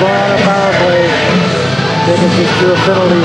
LeBron a power play. Just threw a penalty.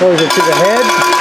Was it, to the head?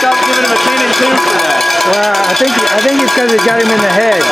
I giving him a 10 and 2 for that. Well, I think I think it's because it got him in the head.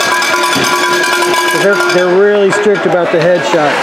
They're, they're really strict about the head shots.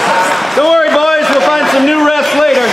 Don't worry, boys. We'll find some new refs later.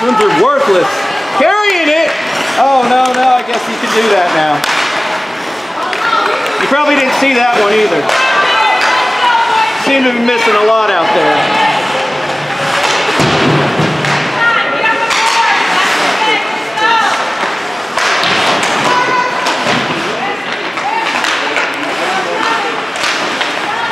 Ones are worthless. Carrying it. Oh, no, no. I guess you can do that now. You probably didn't see that one either. Seem to be missing a lot out there.